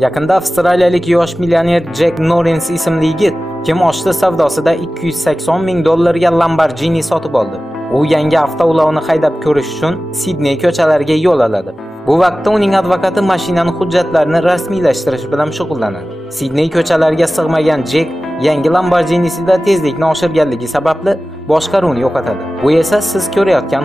Yaqinda avstraliyalik yosh millioner Jack Norris ismli yigit kim oshdi savdosida 280 ming dollarga Lamborghini sotib oldi. U yangi avtoulovni haydab ko'rish uchun Sidney ko'chalariga yo'l oladi. Bu vaqtda uning advokati mashinani hujjatlarini rasmiylashtirish bilan shug'ullanadi. Sidney ko'chalariga sig'magan Jack yangi Lamborghinisida tezlikni oshirganligi sababli boshqaruvni yo'qotadi. Bu esa siz ko'rayotgan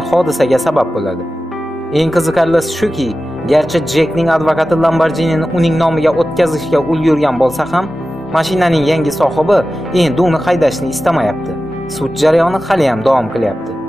hodisaga sabab bo'ladi. Eng qiziqarlisi shuki, garchi Jekning advokati Lamborghinini uning nomiga o'tkazishga ulgurgan bo'lsa ham, mashinaning yangi sohibi endi uni haydashni istamayapti. Sud jarayoni hali ham davom qilyapti.